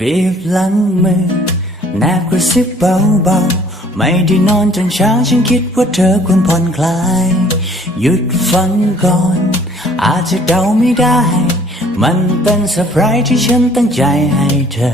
บีบหลังมือแนบกระซิบเบาๆ ไม่ได้นอนจนเช้าฉันคิดว่าเธอควรผ่อนคลาย หยุดฟังก่อน อาจจะเดาไม่ได้ มันเป็นเซอร์ไพรส์ที่ฉันตั้งใจให้เธอ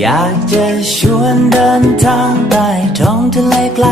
อยากจะชวนเดินทางใต้ท้องทะเลไกล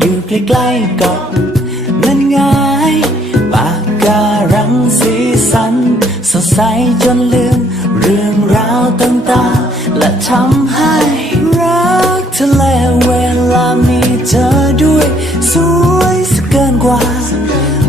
อยู่ใกล้ๆเกาะนั่นไงปากการังสีสัน สดใสจนลืม เรื่องราวต่างๆ และทำให้รักทะเลเวลามีเธอด้วย สวยสเกินกว่า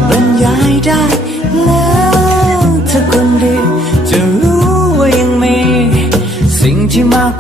บรรยายได้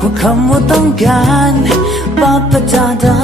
ว่าคำว่าต้องการปาปะดาดา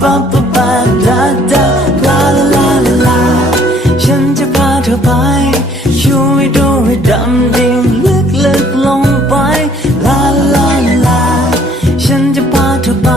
ปาปะปาดาดาลาลาลาลาฉันจะพาเธอไปช่วยดูให้ดำดิ่งลึกลึกลงไปลาลาลาฉันจะพาเธอไป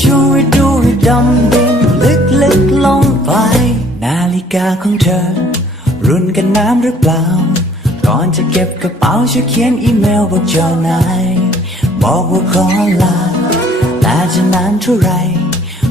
ช่วยดูให้ดำดิ่งลึกลึกลงไป นาฬิกาของเธอ รุ่นกันน้ำหรือเปล่าก่อนจะเก็บกระเป๋าช่วยเขียนอีเมลบอกเจ้านาย บอกว่าขอลา แต่จะนานเท่าไร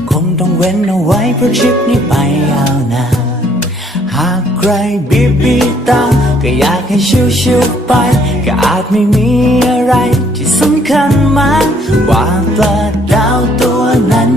คงต้องเว้นเอาไว้เพราะทริปนี้ไปยาวนานหากใครบีบบีตาก็อยากให้ชิวๆไป ก็อาจไม่มีอะไรที่สำคัญมากกว่าปลาดาวตัวนั้น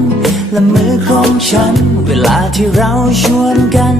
และมือของฉัน เวลาที่เราชวนกัน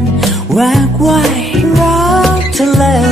แวกว่ายรักทะเลเวล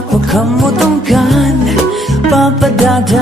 ที่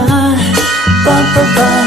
มา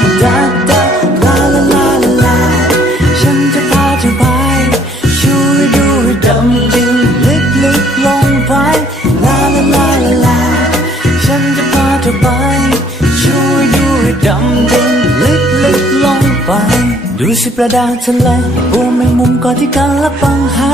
ประดาทะเลปูแมงมุมก่อนที่กันละปังหา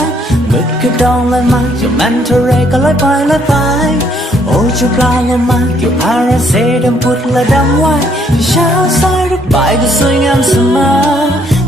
หมึกกระดองลอยมาเจ้าแมนทะเลก็ลอยไปลอยไป โอ้เจ้าปลาลอยมาเกี่ยวพาราเซดำพุดและดำว่ายเช้าสายหรือบ่ายก็สวยงามเสมอ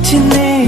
ที่นี่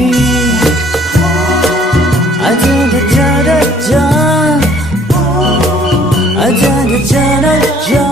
อาจารย์จะเจอได้เจออาจารย์จะเจอได้เจอ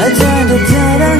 อาจารย์จะเจอได้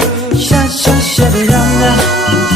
ชาชาชาดิดัมดา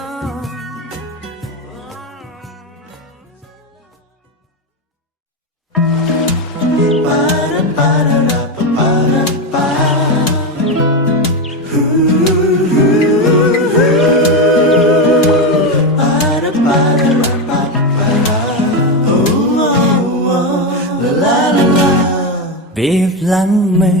บีบหลังมือ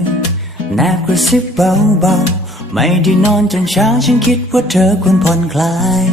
แนบกระซิบเบาๆ ไม่ได้นอนจนเช้าฉันคิดว่าเธอควรผ่อนคลาย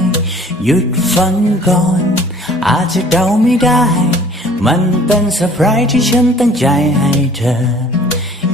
หยุดฟังก่อน อาจจะเดาไม่ได้ มันเป็นเซอร์ไพรส์ที่ฉันตั้งใจให้เธอ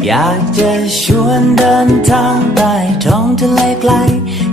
อยากจะชวนเดินทางใต้ท้องทะเลไกล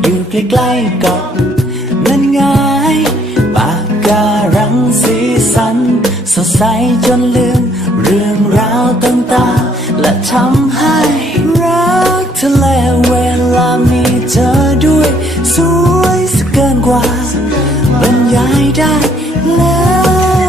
อยู่ใกล้ๆเกาะนั่นไงปากการังสีสันสสัยจนลืม รื่องราวต่างๆ และทำให้รักเธอและเวลามีเธอด้วย สวยสเกินกว่าบรรยายได้แล้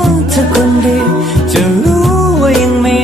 วเธอคนดีจะรู้ว่ายังมี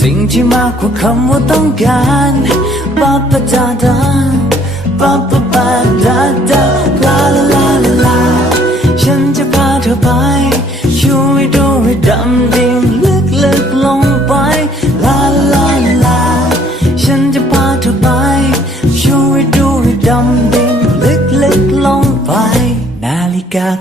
สิ่งที่มากกว่าคำว่าต้องการปาปะดาดาปาปะปาดาดลาลาลาลาลาฉันจะพาเธอไป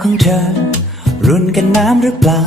ของเธอ รุนกันน้ำหรือเปล่า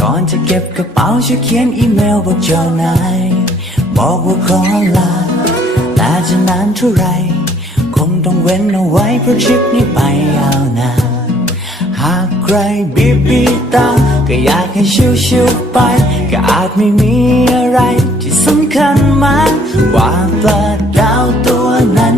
ก่อนจะเก็บกระเป๋าช่วยเขียนอีเมลบอกเจ้านายบอกว่าขอลาแต่จะนานเท่าไร คงต้องเว้นเอาไว้เพราะทริปนี้ไปยาวนานหากใครบีบบีตา ก็อยากให้ชิวๆไป ก็อาจไม่มีอะไรที่สำคัญมากกว่าปลาดาวตัวนั้น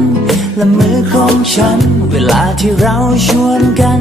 และมือของฉัน เวลาที่เราชวนกัน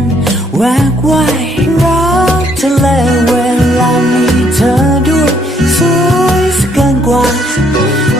วกว่ายรักทะเลเวลามีเธอด้วยสวยสเกินกว่า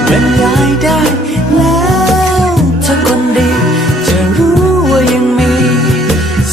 บรรยายได้แล้วเธอคนดี จะรู้ว่ายังมี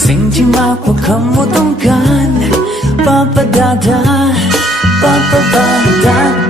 สิ่งที่มากกว่าคำว่าต้องการปาปะดาดาปาปะปาดาดา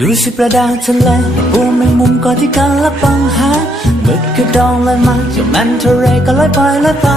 ดูสิประดาทะเลปูแมงมุมก็ที่กันละปังหาหมึกกระดองลอยมาเจ้าแมนเทเรก็ลอยไปลอยไป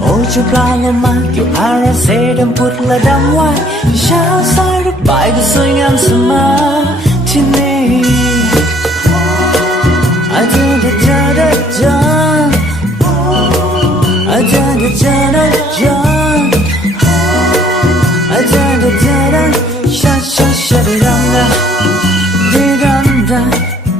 โอ้เจ้าปลาโลมาเกี่ยวอาราเซดำพุดและดำวายเช้าสายหรือบ่ายก็สวยงามเสมอที่นี่อาจารย์จะเจอได้เจอ